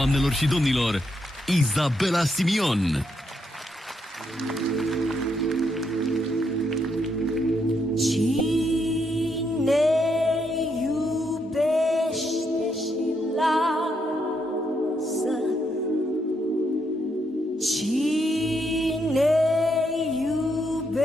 Doamnelor și domnilor, Izabela Simion. Cine iubește și lasă? Cine iubește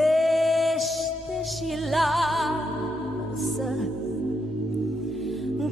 și lasă?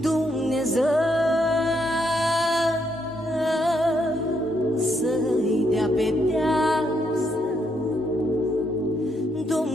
Dumnezeu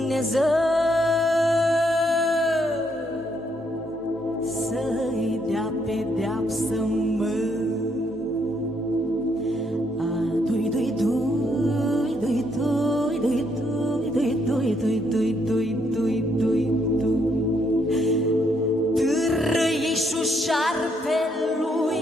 Dumnezeu să-i dea pedeapsă, mă. A, dui, dui, dui, dui, dui, dui, dui, dui, dui, dui, dui, dui, dui, dui. Târâișul șarpelui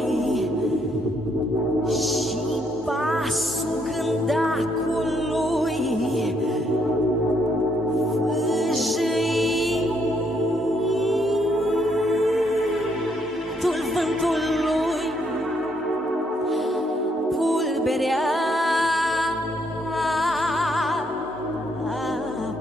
și Pulberea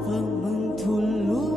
pământului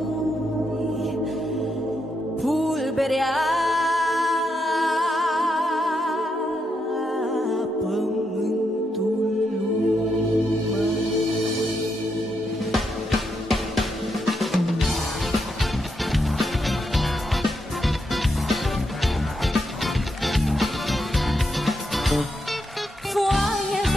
Pulberea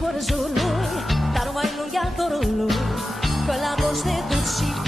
corazului Dar mai lungatorului Că la rost de tot și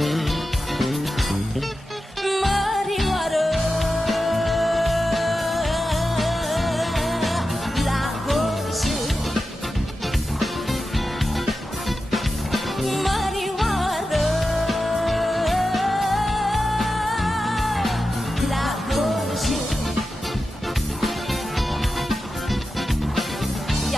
you.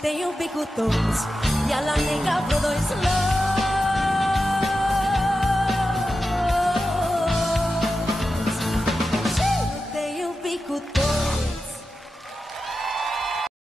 Te iubi cu toți. Ia la nega vreo doi sloți